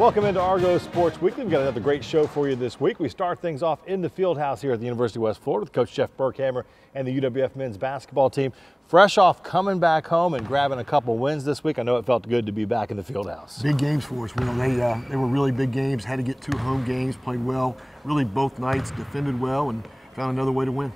Welcome into Argo Sports Weekly. We've got another great show for you this week. We start things off in the field house here at the University of West Florida with Coach Jeff Burkhamer and the UWF men's basketball team. Fresh off coming back home and grabbing a couple wins this week. I know it felt good to be back in the field house. Big games for us, Will. They, uh, they were really big games. Had to get two home games, played well, really both nights, defended well, and found another way to win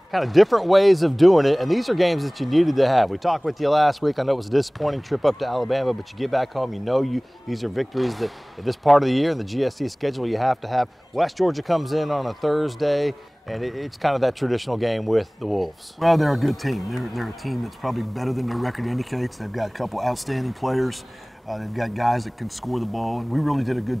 kind of different ways of doing it, and these are games that you needed to have. We talked with you last week. I know it was a disappointing trip up to Alabama, but you get back home, you know you these are victories that at this part of the year in the GSC schedule you have to have. West Georgia comes in on a Thursday, and it's kind of that traditional game with the Wolves. Well, they're a good team. They're, they're a team that's probably better than their record indicates. They've got a couple outstanding players. Uh, they've got guys that can score the ball, and we really did a good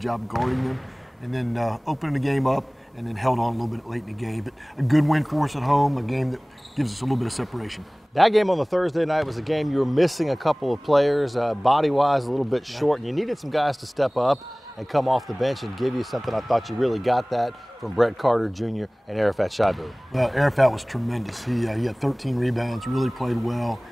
job guarding them. And then uh, opening the game up, and then held on a little bit late in the game. But a good win for us at home, a game that gives us a little bit of separation. That game on the Thursday night was a game you were missing a couple of players, uh, body-wise a little bit yeah. short, and you needed some guys to step up and come off the bench and give you something. I thought you really got that from Brett Carter Jr. and Arafat Shibu. Well, Arafat was tremendous. He, uh, he had 13 rebounds, really played well.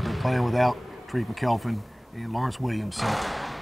We were playing without Tariq McKelvin and Lawrence Williams. So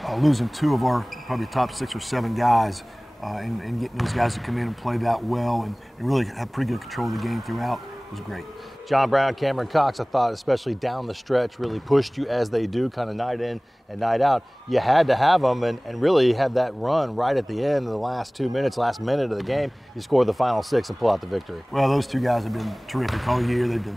uh, losing two of our probably top six or seven guys uh, and, and, getting those guys to come in and play that well and, and really have pretty good control of the game throughout was great. John Brown, Cameron Cox, I thought, especially down the stretch, really pushed you as they do, kind of night in and night out. You had to have them and, and really had that run right at the end, in the last two minutes, last minute of the game. You score the final six and pull out the victory. Well, those two guys have been terrific all year. They've been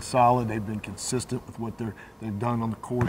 solid. They've been consistent with what they're, they've done on the court.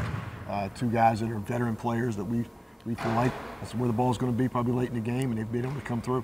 Uh, two guys that are veteran players that we, we feel like that's where the ball's going to be probably late in the game, and they've been able to come through.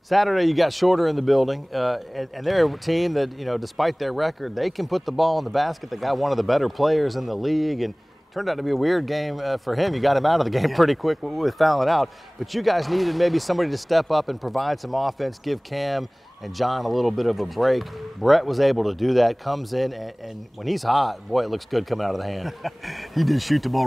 Saturday, you got Shorter in the building, uh, and, and, they're a team that, you know, despite their record, they can put the ball in the basket. They got one of the better players in the league, and turned out to be a weird game uh, for him. You got him out of the game yeah. pretty quick with fouling out. But you guys needed maybe somebody to step up and provide some offense, give Cam and John a little bit of a break. Brett was able to do that, comes in, and, and when he's hot, boy, it looks good coming out of the hand. he did shoot the ball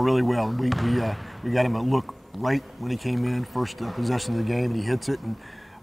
really well. We, we, uh, we got him a look right when he came in, first uh, possession of the game, and he hits it. and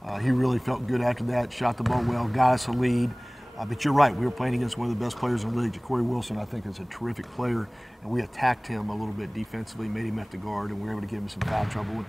uh, he really felt good after that, shot the ball well, got us a lead. Uh, but you're right, we were playing against one of the best players in the league. Corey Wilson, I think, is a terrific player, and we attacked him a little bit defensively, made him have to guard, and we were able to get him some foul trouble. And,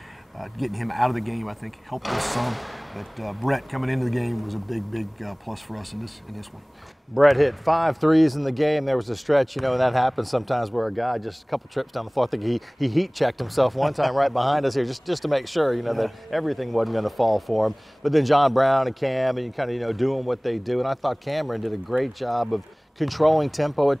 uh, getting him out of the game, I think, helped us some. But uh, Brett coming into the game was a big, big uh, plus for us in this in this one. Brett hit five threes in the game. There was a stretch, you know, and that happens sometimes where a guy just a couple trips down the floor. I think he, he heat checked himself one time right behind us here just, just to make sure, you know, yeah. that everything wasn't going to fall for him. But then John Brown and Cam and you kind of, you know, doing what they do. And I thought Cameron did a great job of controlling tempo at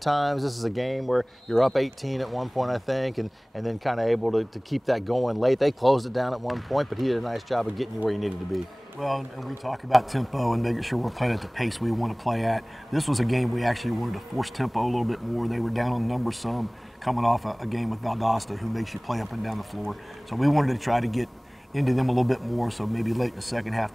times. This is a game where you're up 18 at one point, I think, and, and then kind of able to, to keep that going late. They closed it down at one point, but he did a nice job of getting you where you needed to be. Well, and we talk about tempo and making sure we're playing at the pace we want to play at. This was a game we actually wanted to force tempo a little bit more. They were down on numbers some, coming off a, a game with Valdosta, who makes you play up and down the floor. So we wanted to try to get into them a little bit more. So maybe late in the second half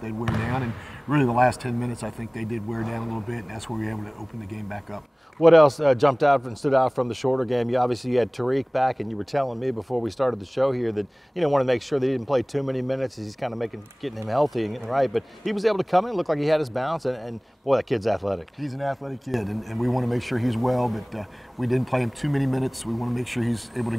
they'd wear down. And really the last 10 minutes, I think they did wear down a little bit, and that's where we were able to open the game back up. What else uh, jumped out and stood out from the shorter game? You obviously you had Tariq back, and you were telling me before we started the show here that you know want to make sure that he didn't play too many minutes. As he's kind of making getting him healthy and getting right. But he was able to come in, look like he had his bounce, and, and boy, that kid's athletic. He's an athletic kid, and, and we want to make sure he's well. But uh, we didn't play him too many minutes. We want to make sure he's able to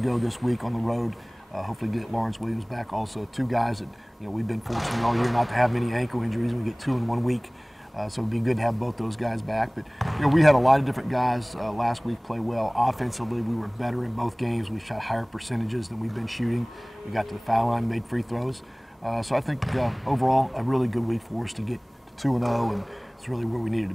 go this week on the road. Uh, hopefully get Lawrence Williams back also. Two guys that you know we've been fortunate all year not to have many ankle injuries. We get two in one week. Uh, so it'd be good to have both those guys back. But you know, we had a lot of different guys uh, last week play well. Offensively, we were better in both games. We shot higher percentages than we've been shooting. We got to the foul line, made free throws. Uh, so I think uh, overall, a really good week for us to get to 2 and 0, and it's really where we needed to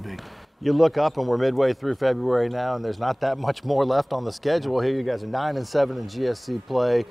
be. You look up, and we're midway through February now, and there's not that much more left on the schedule. Here, you guys are nine and seven in GSC play,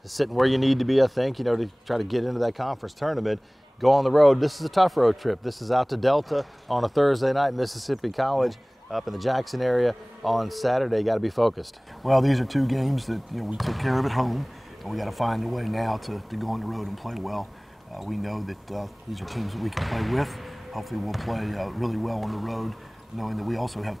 sitting where you need to be, I think, you know, to try to get into that conference tournament go on the road. This is a tough road trip. This is out to Delta on a Thursday night, Mississippi College up in the Jackson area on Saturday. Got to be focused. Well, these are two games that you know we took care of at home, and we got to find a way now to, to go on the road and play well. Uh, we know that uh, these are teams that we can play with. Hopefully, we'll play uh, really well on the road, knowing that we also have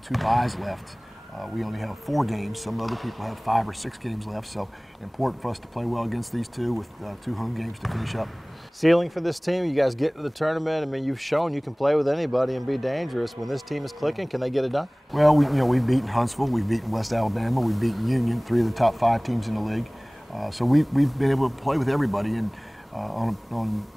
two byes left. Uh, we only have four games. Some other people have five or six games left, so important for us to play well against these two with uh, two home games to finish up ceiling for this team? You guys get to the tournament. I mean, you've shown you can play with anybody and be dangerous. When this team is clicking, can they get it done? Well, we, you know, we've beaten Huntsville, we've beaten West Alabama, we've beaten Union, three of the top five teams in the league. Uh, so we, we've been able to play with everybody. And Uh, on, on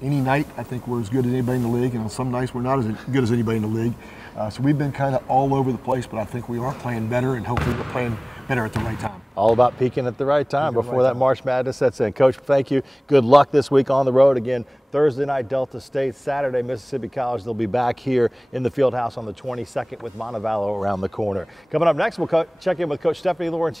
any night, I think we're as good as anybody in the league, and on some nights we're not as good as anybody in the league. Uh, so we've been kind of all over the place, but I think we are playing better, and hopefully we're playing better at the right time. All about peaking at the right time Peaking before right that time. March Madness sets in. Coach, thank you. Good luck this week on the road. Again, Thursday night, Delta State. Saturday, Mississippi College. They'll be back here in the field house on the 22nd with Montevallo around the corner. Coming up next, we'll check in with Coach Stephanie Lawrence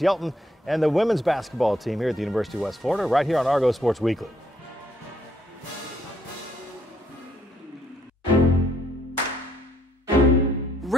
Yelton and the women's basketball team here at the University of West Florida, right here on Argo Sports Weekly.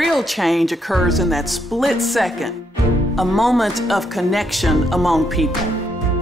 Real change occurs in that split second, a moment of connection among people.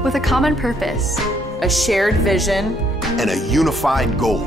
with a common purpose. a shared vision, and a unified goal.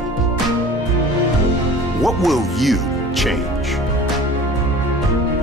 What will you change?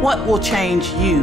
What will change you?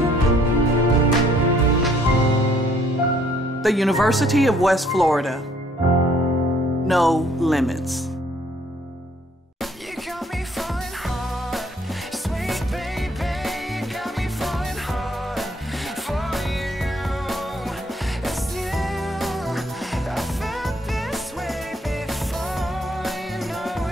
The University of West Florida. No limits.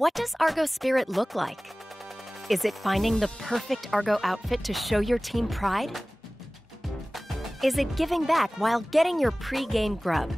What does Argo Spirit look like? Is it finding the perfect Argo outfit to show your team pride? Is it giving back while getting your pre-game grub?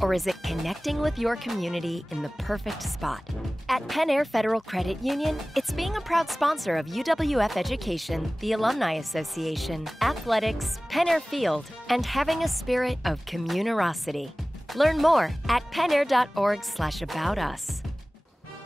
Or is it connecting with your community in the perfect spot? At Pen Air Federal Credit Union, it's being a proud sponsor of UWF Education, the Alumni Association, athletics, Pen Air Field, and having a spirit of communerosity. Learn more at penair.org slash about us.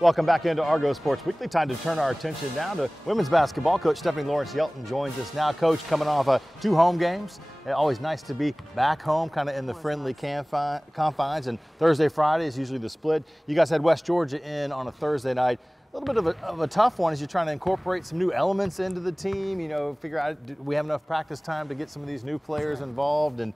Welcome back into Argo Sports Weekly. Time to turn our attention now to women's basketball. Coach Stephanie Lawrence Yelton joins us now. Coach, coming off uh, two home games. Uh, Always nice to be back home, kind of in the friendly confi- confines. And Thursday, Friday is usually the split. You guys had West Georgia in on a Thursday night. A little bit of a, of a tough one as you're trying to incorporate some new elements into the team. You know, figure out do we have enough practice time to get some of these new players involved. And,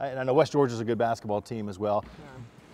and I know West Georgia's a good basketball team as well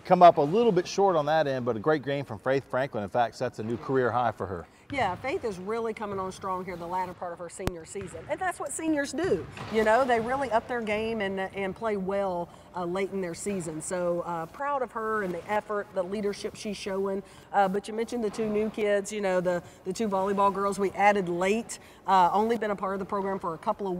come up a little bit short on that end, but a great game from Faith Franklin. In fact, sets a new career high for her. Yeah, Faith is really coming on strong here the latter part of her senior season. And that's what seniors do. You know, they really up their game and, and play well uh, late in their season. So uh, proud of her and the effort, the leadership she's showing. Uh, but you mentioned the two new kids, you know, the, the two volleyball girls we added late, uh, only been a part of the program for a couple of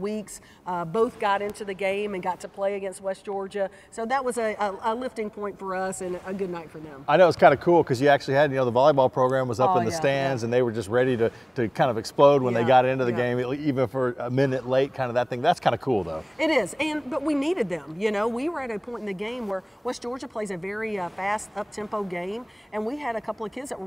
weeks. Uh, both got into the game and got to play against West Georgia. So that was a, a, a lifting point for us and a good night for them. I know it's kind of cool because you actually had, you know, the volleyball program was up Oh, in the yeah, stands yeah. and they were just ready to, to kind of explode when they got into the yeah. game, even for a minute late, kind of that thing. That's kind of cool, though. It is, and but we needed them. You know, we were at a point in the game where West Georgia plays a very uh, fast, up-tempo game, and we had a couple of kids that were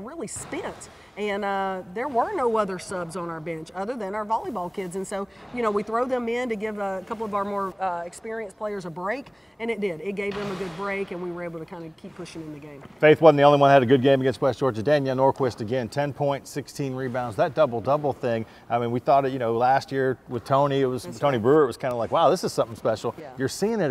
really spent, and uh, there were no other subs on our bench other than our volleyball kids. And so, you know, we throw them in to give a couple of our more uh, experienced players a break, and it did. It gave them a good break, and we were able to kind of keep pushing in the game. Faith wasn't the only one that had a good game against West Georgia. Danielle Norquist again, 10 points, 16 rebounds. That double double thing. I mean, we thought it, you know, last year with Tony, it was Tony Brewer. It was kind of like, wow, this is something special. Yeah. You're seeing it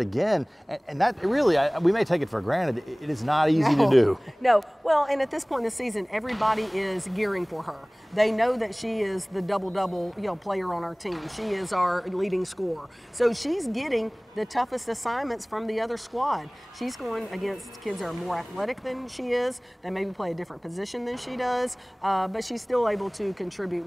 again, and, that really, I, we may take it for granted. It, is not easy No. to do. No. Well, and at this point in the season, everybody is gearing for her. They know that she is the double-double, you know, player on our team. She is our leading scorer. So she's getting the toughest assignments from the other squad. She's going against kids that are more athletic than she is. They maybe play a different position than she does, uh, but she's still able to contribute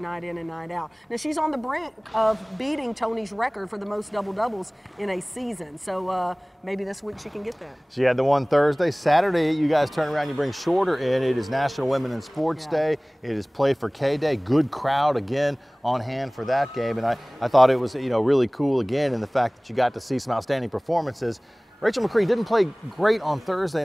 night in and night out. Now she's on the brink of beating Tony's record for the most double doubles in a season. So uh, maybe this week she can get that. She had the one Thursday. Saturday, you guys turn around, you bring Shorter in. It is National Women in Sports Yeah. Day. It is Play for K Day. Good crowd again on hand for that game. And I, I thought it was, you know, really cool again in the fact that you got to see some outstanding performances. Rachel McCree didn't play great on Thursday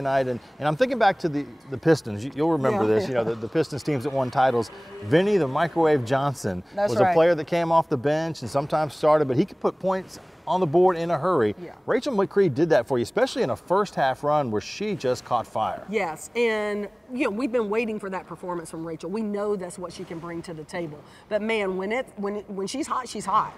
night, and, and I'm thinking back to the, the Pistons. You, will remember Yeah. this, you know, the, the Pistons teams that won titles. Vinnie the Microwave Johnson That's was a player that came off the bench and sometimes started, but he could put points on the board in a hurry. Yeah. Rachel McCree did that for you, especially in a first half run where she just caught fire. Yes, and you know we've been waiting for that performance from Rachel. We know that's what she can bring to the table. But man, when it when it, when she's hot, she's hot.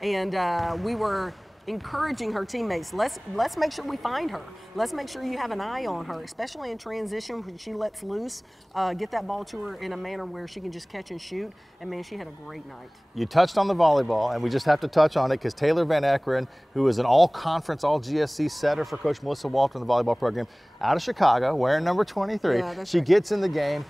And uh, we were encouraging her teammates. Let's let's make sure we find her. Let's make sure you have an eye on her, especially in transition when she lets loose. Uh, get that ball to her in a manner where she can just catch and shoot. And man, she had a great night. You touched on the volleyball, and we just have to touch on it because Taylor Van Ekeren, who is an all-conference, all-GSC setter for Coach Melissa Wolter in the volleyball program, out of Chicago, wearing number 23. Yeah, she right. gets in the game,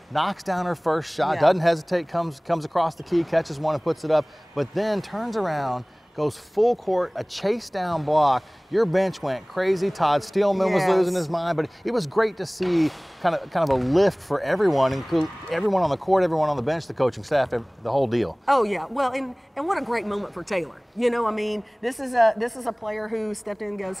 knocks down her first shot, Yeah. doesn't hesitate, comes comes across the key, catches one, and puts it up, but then turns around. Goes full court, a chase down block. Your bench went crazy. Todd Steelman was losing his mind, but it was great to see kind of kind of a lift for everyone, include everyone on the court, everyone on the bench, the coaching staff, the whole deal. Oh yeah, well, and and what a great moment for Taylor. You know, I mean, this is a this is a player who stepped in and goes,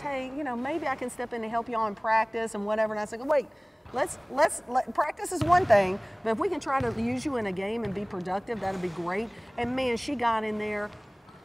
hey, you know, maybe I can step in and help y'all in practice and whatever. And I said, wait, let's let's let, practice is one thing, but if we can try to use you in a game and be productive, that'd be great. And man, she got in there,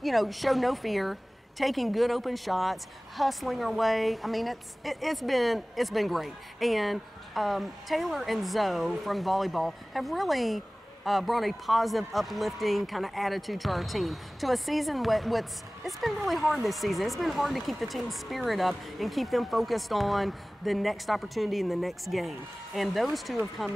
you know, show no fear. Taking good open shots, hustling our way. I mean, it's it, it's been it's been great. And um, Taylor and Zoe from volleyball have really uh, brought a positive, uplifting kind of attitude to our team. To a season what, what's it's been really hard this season. It's been hard to keep the team spirit up and keep them focused on the next opportunity in the next game. And those two have come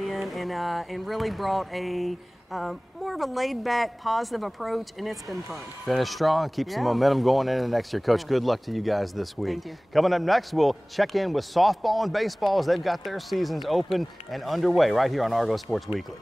in and uh, and really brought a um, more of a laid-back, positive approach, and it's been fun. Finish strong, keep some momentum going into next year. Coach, Yeah. good luck to you guys this week. Thank you. Coming up next, we'll check in with softball and baseball as they've got their seasons open and underway right here on Argo Sports Weekly.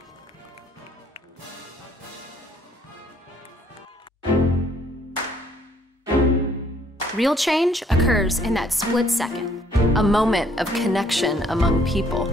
Real change occurs in that split second. A moment of connection among people.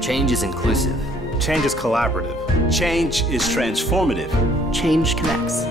Change is inclusive. Change is collaborative. Change is transformative. Change connects.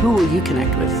Who will you connect with?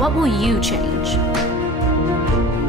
What will you change?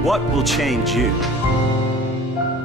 What will change you?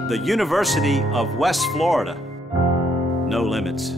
The University of West Florida. No limits.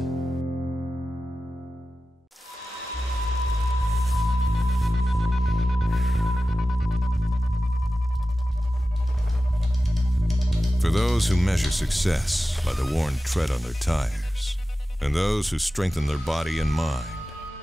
Who measure success by the worn tread on their tires, and those who strengthen their body and mind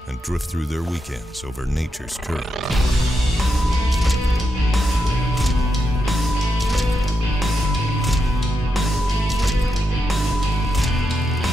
and drift through their weekends over nature's current.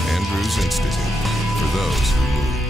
Andrews Institute for those who move.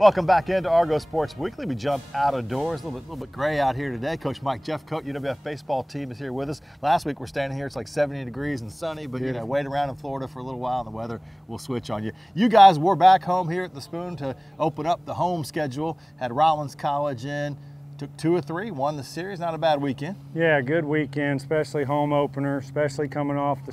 Welcome back into Argo Sports Weekly. We jumped out of doors, a little bit, little bit gray out here today. Coach Mike Jeffcoat, UWF baseball team is here with us. Last week we're standing here, it's like 70 degrees and sunny, but you know, wait around in Florida for a little while and the weather will switch on you. You guys were back home here at the Spoon to open up the home schedule. Had Rollins College in, took two or three, won the series. Not a bad weekend. Yeah, good weekend, especially home opener, especially coming off the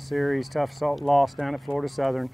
series. Tough loss down at Florida Southern.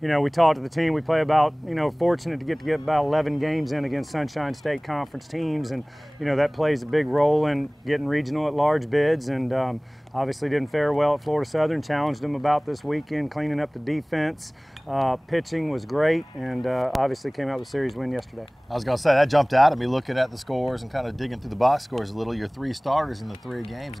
You know, we talked to the team. We play about, you know, fortunate to get to get about 11 games in against Sunshine State Conference teams, and you know that plays a big role in getting regional at large bids. And um, obviously didn't fare well at Florida Southern. Challenged them about this weekend, cleaning up the defense. Uh, pitching was great, and uh, obviously came out with a series win yesterday. I was going to say that jumped out at me looking at the scores and kind of digging through the box scores a little. Your three starters in the three games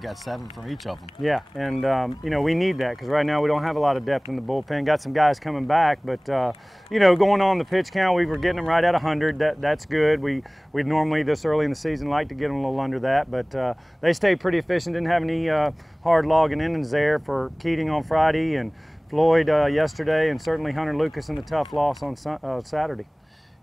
got seven from each of them. Yeah, and um, you know we need that because right now we don't have a lot of depth in the bullpen. Got some guys coming back, but uh, you know going on the pitch count, we were getting them right at 100. That that's good. We we'd normally this early in the season like to get them a little under that, but uh, they stayed pretty efficient. Didn't have any uh, hard logging innings there for Keating on Friday and Floyd uh, yesterday, and certainly Hunter Lucas in the tough loss on uh, Saturday.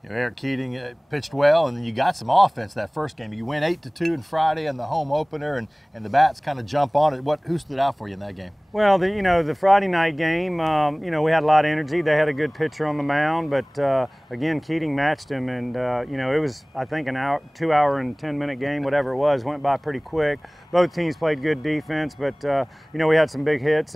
You know, Eric Keating uh, pitched well, and then you got some offense that first game. You win eight to two in Friday in the home opener, and, and the bats kind of jump on it. What who stood out for you in that game? Well, the, you know, the Friday night game, um, you know, we had a lot of energy. They had a good pitcher on the mound, but uh, again, Keating matched him, and uh, you know, it was I think an hour, two hour and ten minute game, whatever it was, went by pretty quick. Both teams played good defense, but uh, you know, we had some big hits,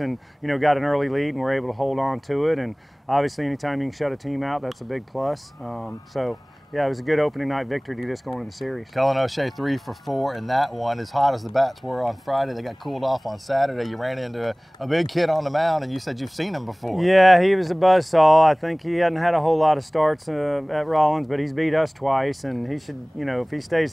and you know, got an early lead, and were able to hold on to it. And obviously, anytime you can shut a team out, that's a big plus. Um, so. Yeah, it was a good opening night victory to just going in the series. Cullen O'Shea three for four in that one. As hot as the bats were on Friday, they got cooled off on Saturday. You ran into a, a big kid on the mound, and you said you've seen him before. Yeah, he was a buzzsaw. I think he hadn't had a whole lot of starts uh, at Rollins, but he's beat us twice, and he should, you know, if he stays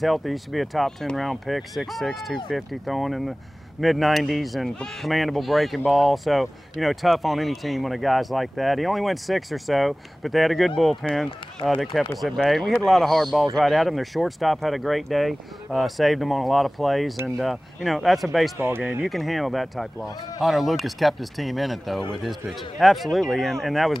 healthy, he should be a top 10 round pick, 6'6", 250, throwing in the mid 90s and commandable breaking ball. So, you know, tough on any team when a guy's like that. He only went six or so, but they had a good bullpen uh, that kept us at bay. And we hit a lot of hard balls right at him. Their shortstop had a great day, uh, saved them on a lot of plays. And, uh, you know, that's a baseball game. You can handle that type loss. Hunter Lucas kept his team in it, though, with his pitching. Absolutely, and, and that was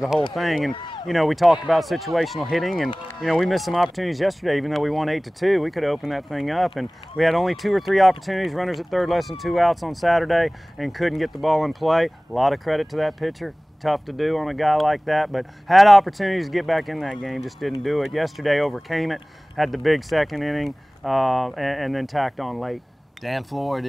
the whole thing. And you know, we talked about situational hitting, and you know, we missed some opportunities yesterday. Even though we won eight to two, we could have opened that thing up, and we had only two or three opportunities. Runners at third, less than two outs on Saturday, and couldn't get the ball in play. A lot of credit to that pitcher. Tough to do on a guy like that, but had opportunities to get back in that game, just didn't do it. Yesterday, overcame it, had the big second inning, uh, and, and then tacked on late. Dan Floyd, uh,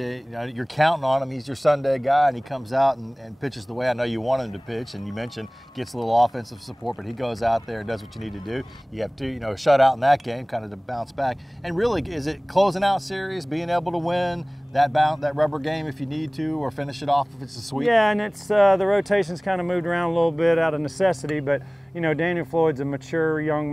you know, you're counting on him. He's your Sunday guy, and he comes out and, and, pitches the way I know you want him to pitch. And you mentioned gets a little offensive support, but he goes out there and does what you need to do. You have to, you know, shut out in that game, kind of to bounce back. And really, is it closing out series, being able to win that bounce, that rubber game if you need to, or finish it off if it's a sweep? Yeah, and it's uh, the rotations kind of moved around a little bit out of necessity, but you know, Daniel Floyd's a mature young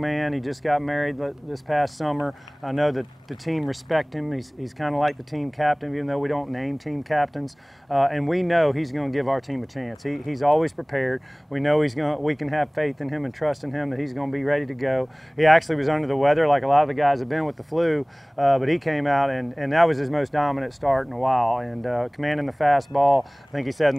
man. He just got married this past summer. I know that the team respect him. He's, he's kind of like the team captain, even though we don't name team captains. Uh, and we know he's going to give our team a chance. He, he's always prepared. We know he's going. We can have faith in him and trust in him that he's going to be ready to go. He actually was under the weather, like a lot of the guys have been with the flu, uh, but he came out and, and that was his most dominant start in a while. And uh, commanding the fastball, I think he said in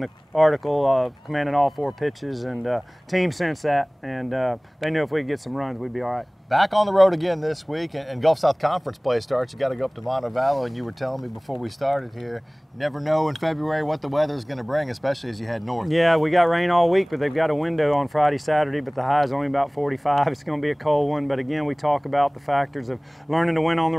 the article, uh, commanding all four pitches, and uh, team sensed that, and uh, they knew if we could get some runs, we'd be all right back on the road again this week, and, Gulf South Conference play starts. You got to go up to Montevallo, and you were telling me before we started here, you never know in February what the weather is going to bring, especially as you head north. Yeah, we got rain all week, but they've got a window on Friday, Saturday, but the high is only about 45. It's going to be a cold one, but again, we talk about the factors of learning to win on the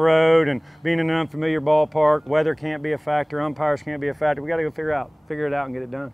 road and being in an unfamiliar ballpark. Weather can't be a factor, umpires can't be a factor. We got to go figure out, figure it out, and get it done.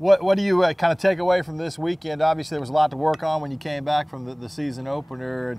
What, what do you uh, kind of take away from this weekend? Obviously, there was a lot to work on when you came back from the, the season opener.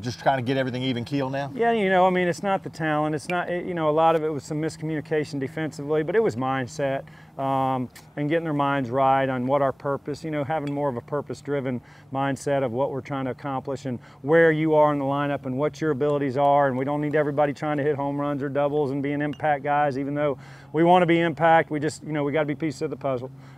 Just trying to get everything even keel now? Yeah, you know, I mean, it's not the talent. It's not, it, you know, a lot of it was some miscommunication defensively, but it was mindset um, and getting their minds right on what our purpose, you know, having more of a purpose driven mindset of what we're trying to accomplish and where you are in the lineup and what your abilities are. And we don't need everybody trying to hit home runs or doubles and being impact guys, even though we want to be impact. We just, you know, we got to be pieces of the puzzle.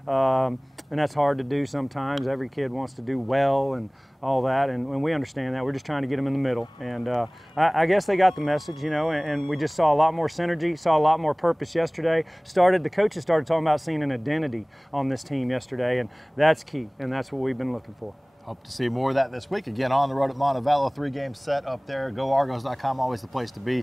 Um, and that's hard to do sometimes. Every kid wants to do well and all that, and, and, we understand that. We're just trying to get them in the middle. And uh, I, I, guess they got the message, you know, and, and, we just saw a lot more synergy, saw a lot more purpose yesterday. Started, the coaches started talking about seeing an identity on this team yesterday, and that's key, and that's what we've been looking for. Hope to see more of that this week. Again, on the road at Montevallo, three game set up there. GoArgos.com, always the place to be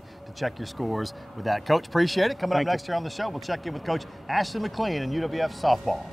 to check your scores with that. Coach, appreciate it. Coming Thank up next you. year on the show, we'll check in with Coach Ashley McLean in UWF softball.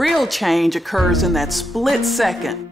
Real change occurs in that split second,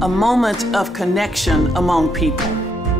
a moment of connection among people.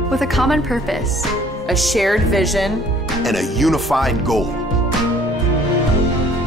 With a common purpose, a shared vision, and a unified goal.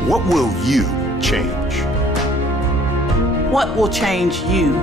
What will you change? What will change you?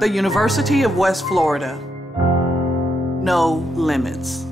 The University of West Florida. No limits.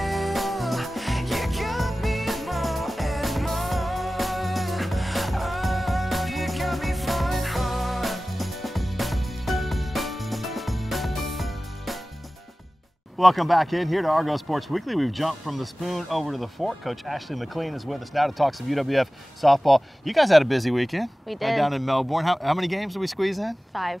Welcome back in here to Argo Sports Weekly. We've jumped from the spoon over to the fork. Coach Ashley McLean is with us now to talk some UWF softball. You guys had a busy weekend. We did. down in Melbourne. How, how many games did we squeeze in? Five.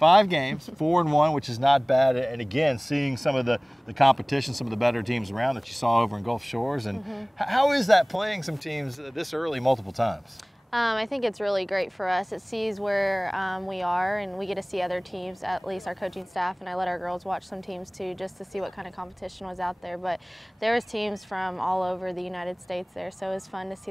Five games, four and one, which is not bad. And again, seeing some of the, the competition, some of the better teams around that you saw over in Gulf Shores. And Mhm. how is that playing some teams this early multiple times? Um, I think it's really great for us. It sees where um, we are, and we get to see other teams, at least our coaching staff, and I let our girls watch some teams too, just to see what kind of competition was out there. But there was teams from all over the United States there, so it was fun to see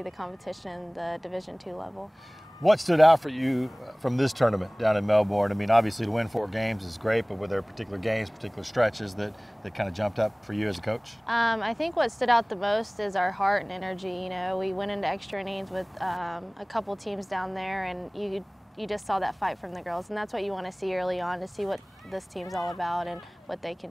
the competition in the Division two level. What stood out for you from this tournament down in Melbourne? I mean, obviously to win four games is great, but were there particular games, particular stretches that, that kind of jumped up for you as a coach? Um, I think what stood out the most is our heart and energy. You know, we went into extra innings with um, a couple teams down there, and you you just saw that fight from the girls, and that's what you want to see early on to see what this team's all about and what they can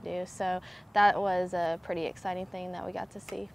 do. So that was a pretty exciting thing that we got to see.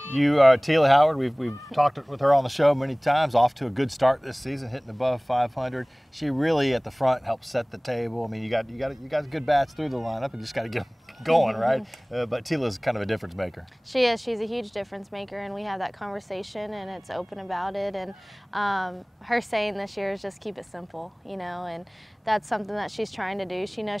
You, uh, Tila Howard, we've, we've talked with her on the show many times, off to a good start this season, hitting above 500. She really at the front helps set the table. I mean, you got you got you got good bats through the lineup, and you just got to get them going, right? Uh, but Tila's kind of a difference maker. She is. She's a huge difference maker, and we have that conversation, and it's open about it. And um, her saying this year is just keep it simple, you know, and that's something that she's trying to do. She knows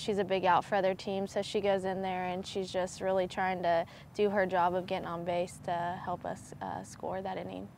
she's a big out for other teams, so she goes in there and she's just really trying to do her job of getting on base to help us uh, score that inning.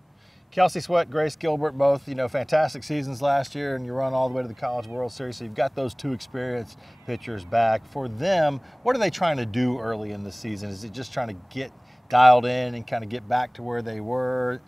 Kelsey Sweat, Grace Gilbert, both you know fantastic seasons last year, and you run all the way to the College World Series. So you've got those two experienced pitchers back. For them, what are they trying to do early in the season? Is it just trying to get dialed in and kind of get back to where they were?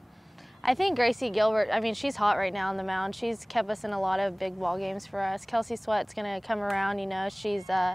I think Gracie Gilbert, I mean, she's hot right now on the mound. She's kept us in a lot of big ball games for us. Kelsey Sweat's going to come around, you know, she's uh,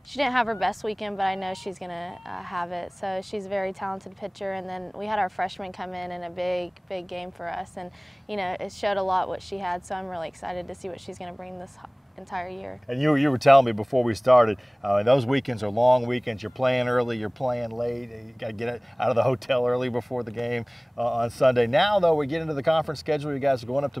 she didn't have her best weekend, but I know she's going to uh, have it. So she's a very talented pitcher. And then we had our freshman come in in a big, big game for us. And, you know, it showed a lot what she had. So I'm really excited to see what she's going to bring this entire year. And you, you were telling me before we started, uh, those weekends are long weekends. You're playing early, you're playing late. You got to get out of the hotel early before the game uh, on Sunday. Now, though, we get into the conference schedule. You guys are going up to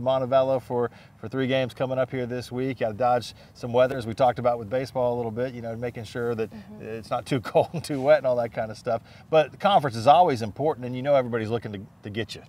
Montevallo for, for three games coming up here this week. You got to dodge some weather, as we talked about with baseball a little bit, you know, making sure that mm-hmm. it's not too cold and too wet and all that kind of stuff. But the conference is always important, and you know everybody's looking to, to get you.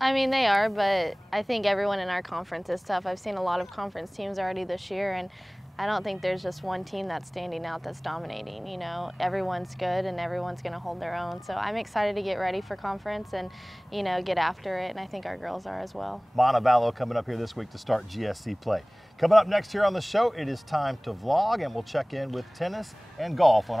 I mean, they are, but I think everyone in our conference is tough. I've seen a lot of conference teams already this year, and I don't think there's just one team that's standing out that's dominating. You know, everyone's good and everyone's going to hold their own. So I'm excited to get ready for conference and, you know, get after it, and I think our girls are as well. Montevallo coming up here this week to start GSC play. Coming up next here on the show, it is time to vlog, and we'll check in with tennis and golf on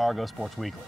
Argo Sports Weekly.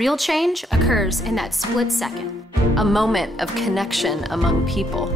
Real change occurs in that split second. A moment of connection among people.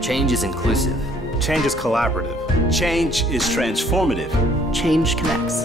Change is inclusive. Change is collaborative. Change is transformative. Change connects.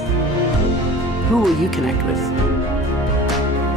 Who will you connect with?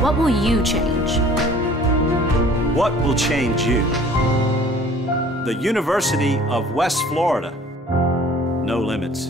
What will you change? What will change you? The University of West Florida. No limits.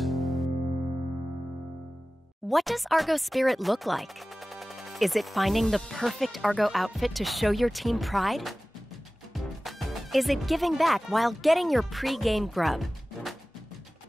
What does Argo Spirit look like? Is it finding the perfect Argo outfit to show your team pride? Is it giving back while getting your pre-game grub?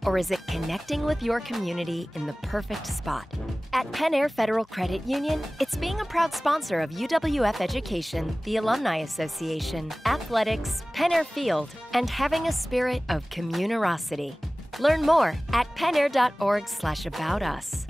Or is it connecting with your community in the perfect spot? At Pen Air Federal Credit Union, it's being a proud sponsor of UWF Education, the Alumni Association, athletics, Pen Air Field, and having a spirit of communerosity. Learn more at penair.org slash about us.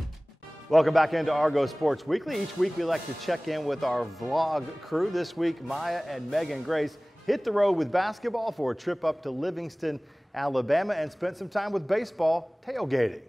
Welcome back into Argo Sports Weekly. Each week we like to check in with our vlog crew. This week, Maya and Megan Grace hit the road with basketball for a trip up to Livingston, Alabama, and spent some time with baseball tailgating.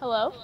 Hello.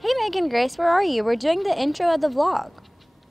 Hey Megan Grace, where are you? We're doing the intro of the vlog.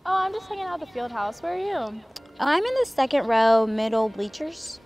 Oh, I'm just hanging out at the field house. Where are you? I'm in the second row, middle bleachers.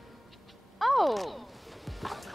Oh.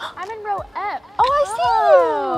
I'm in row F. Oh, I see oh, you.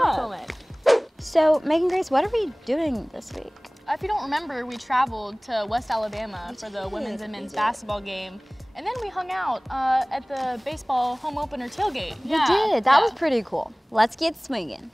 Maya. Hey, sorry, come film it. So, Megan Grace, what are we doing this week? If you don't remember, we traveled to West Alabama for the women's and men's basketball game. And then we hung out uh, at the baseball home opener tailgate. We yeah. did. That yeah. was pretty cool. Let's get swinging.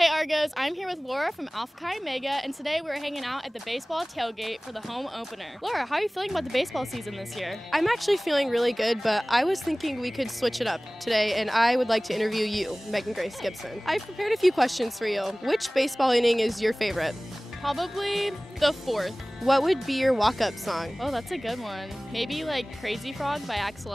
Hey Argos, I'm here with Laura from Alpha Chi Omega, and today we're hanging out at the baseball tailgate for the home opener. Laura, how are you feeling about the baseball season this year? I'm actually feeling really good, but I was thinking we could switch it up today, and I would like to interview you, Megan Grace Gibson. I've prepared a few questions for you. Which baseball inning is your favorite? Probably the fourth. What would be your walk-up song? Oh, that's a good one. Maybe like Crazy Frog by Axel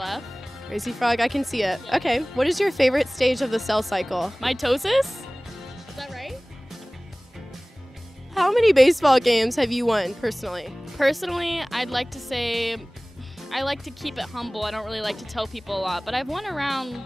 F. Crazy Frog, I can see it. Okay, what is your favorite stage of the cell cycle? Mitosis? Is that right? How many baseball games have you won personally? Personally, I'd like to say I like to keep it humble. I don't really like to tell people a lot, but I've won around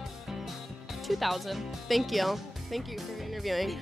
2,000. Thank you. Thank you for interviewing.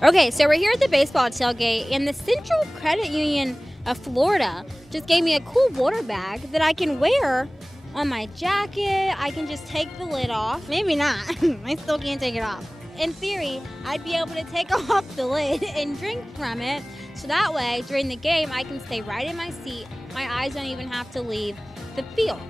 Okay, so we're here at the baseball tailgate, and the Central Credit Union of Florida just gave me a cool water bag that I can wear on my jacket. I can just take the lid off. Maybe not. I still can't take it off. In theory, I'd be able to take off the lid and drink from it. So that way, during the game, I can stay right in my seat. My eyes don't even have to leave the field.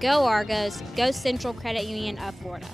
Go Argos. Go Central Credit Union of Florida.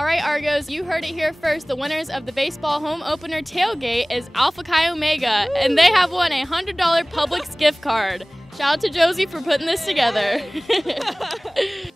All right, Argos, you heard it here first. The winners of the baseball home opener tailgate is Alpha Chi Omega, and they have won a $100 Publix gift card. Shout out to Josie for putting this together. hey,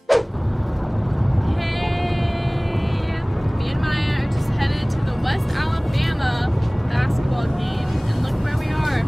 me and Maya are just headed to the West Alabama basketball game, and look where we are.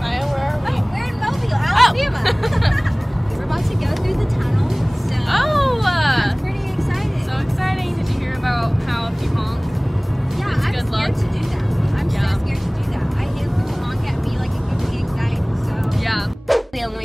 Maya, where are we? Oh, we're in Mobile, oh. Alabama. we're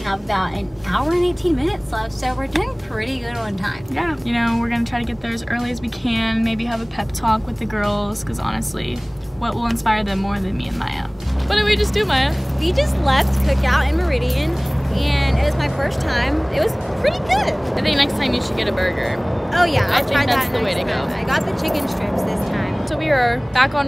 have about an hour and 18 minutes left, so we're doing pretty good on time. Yeah, you know, we're gonna try to get there as early as we can, maybe have a pep talk with the girls, because honestly, what will inspire them more than me and Maya? What did we just do, Maya? we just left Cookout in Meridian, and it was my first time. It was pretty good. I think next time you should get a burger. Oh yeah, I I'll think that's that the way to go. time. I got the chicken strips this time. So we are back on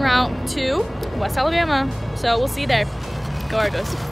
route to West Alabama, so we'll see you there. Go Argos.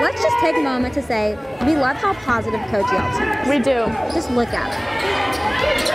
Let's just take a moment to say we love how positive Coach Yelton is. We do. Just look at it.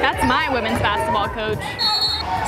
That's my women's basketball coach.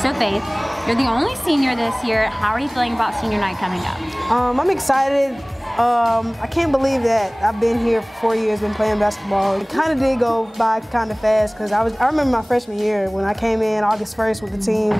So, Faith, you're the only senior this year. How are you feeling about senior night coming up? Um, I'm excited. Um, I can't believe that I've been here for four years, been playing basketball. It kind of did go by kind of fast because I was. I remember my freshman year when I came in August 1st with the team.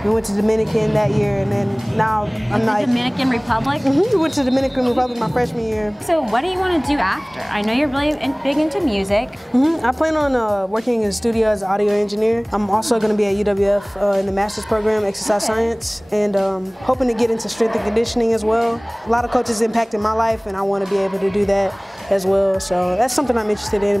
We went to Dominican that year, and then now I'm The like. Dominican Republic? Mhm, we went to Dominican Republic my freshman year. So, what do you want to do after? I know you're really in, big into music. hmm I plan on uh, working in the studio as an audio engineer. I'm also going to be at UWF uh, in the master's program, exercise science, and um, hoping to get into strength and conditioning as well. A lot of coaches impacted my life, and I want to be able to do that as well. So that's something I'm interested in.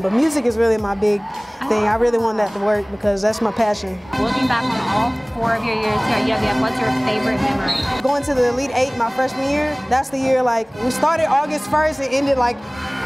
But music is really my big thing. I really want that to work because that's my passion. Looking back on all four of your years here at UWF, what's your favorite memory? Going to the Elite Eight my freshman year, that's the year like we started August 1st and ended like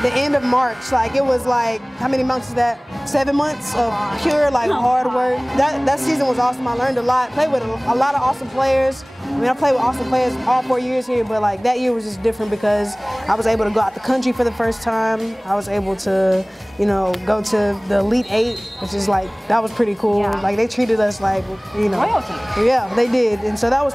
the end of March. Like it was like, how many months is that? Seven months of pure like hard work. That, that season was awesome. I learned a lot. Played with a, a lot of awesome players. I mean, I played with awesome players all four years here, but like that year was just different because I was able to go out the country for the first time. I was able to, you know, go to the Elite Eight, which is like, that was pretty cool. Like they treated us like, you know. Royalty. Yeah, they did. And so that was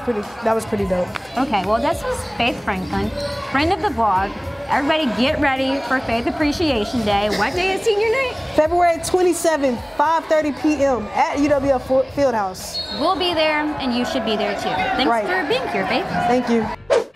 pretty, that was pretty dope. Okay, well, this was Faith Franklin, friend of the vlog. Everybody get ready for Faith Appreciation Day. What day is senior night? February 27th, 5.30 p.m. at UWF Fo- Fieldhouse. We'll be there, and you should be there too. Thanks Right. for being here, Faith. Thank you.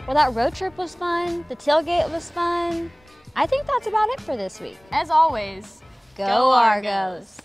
Well, that road trip was fun. The tailgate was fun. I think that's about it for this week. As always, Go Argos.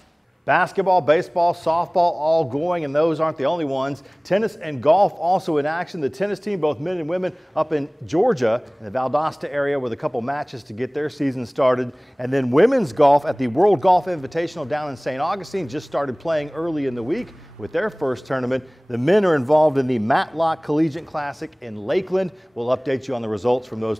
Basketball, baseball, softball, all going, and those aren't the only ones. Tennis and golf also in action. The tennis team, both men and women, up in Georgia, in the Valdosta area, with a couple matches to get their season started. And then women's golf at the World Golf Invitational down in St. Augustine just started playing early in the week with their first tournament. The men are involved in the Matlock Collegiate Classic in Lakeland. We'll update you on the results from those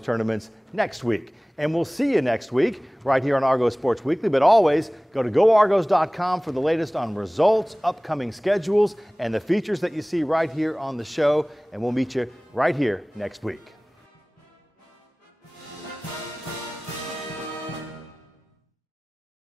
tournaments next week. And we'll see you next week right here on Argos Sports Weekly. But always go to goargos.com for the latest on results, upcoming schedules, and the features that you see right here on the show. And we'll meet you right here next week.